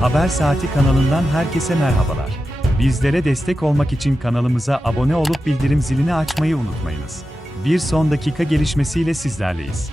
Haber Saati kanalından herkese merhabalar. Bizlere destek olmak için kanalımıza abone olup bildirim zilini açmayı unutmayınız. Bir son dakika gelişmesiyle sizlerleyiz.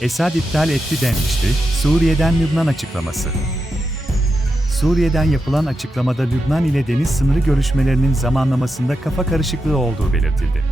Esad iptal etti denmişti, Suriye'den Lübnan açıklaması. Suriye'den yapılan açıklamada Lübnan ile deniz sınırı görüşmelerinin zamanlamasında kafa karışıklığı olduğu belirtildi.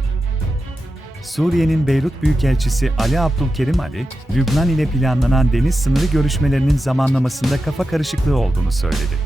Suriye'nin Beyrut Büyükelçisi Ali Abdülkerim Ali, Lübnan ile planlanan deniz sınırı görüşmelerinin zamanlamasında kafa karışıklığı olduğunu söyledi.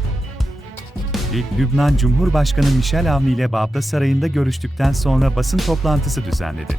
İlk Lübnan Cumhurbaşkanı Michel Avni ile Bağdat Sarayı'nda görüştükten sonra basın toplantısı düzenledi.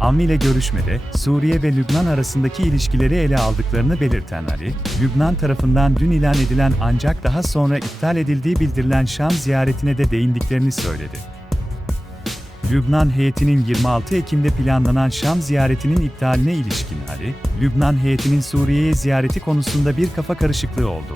Avni ile görüşmede, Suriye ve Lübnan arasındaki ilişkileri ele aldıklarını belirten Ali, Lübnan tarafından dün ilan edilen ancak daha sonra iptal edildiği bildirilen Şam ziyaretine de değindiklerini söyledi. Lübnan heyetinin 26 Ekim'de planlanan Şam ziyaretinin iptaline ilişkin Ali, Lübnan heyetinin Suriye'ye ziyareti konusunda bir kafa karışıklığı oldu.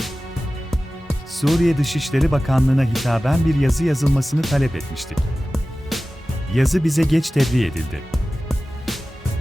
Suriye Dışişleri Bakanlığı'na hitaben bir yazı yazılmasını talep etmiştik. Yazı bize geç tebliğ edildi.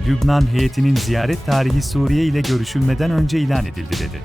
Lübnan heyetinin ziyaret tarihi Suriye ile görüşülmeden önce ilan edildi dedi.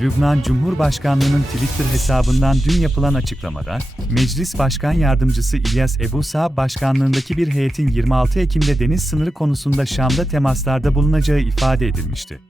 Lübnan Cumhurbaşkanlığı'nın Twitter hesabından dün yapılan açıklamada, Meclis Başkan Yardımcısı İlyas Ebu Saab başkanlığındaki bir heyetin 26 Ekim'de deniz sınırı konusunda Şam'da temaslarda bulunacağı ifade edilmişti.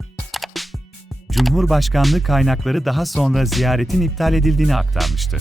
Cumhurbaşkanlığı kaynakları daha sonra ziyaretin iptal edildiğini aktarmıştı.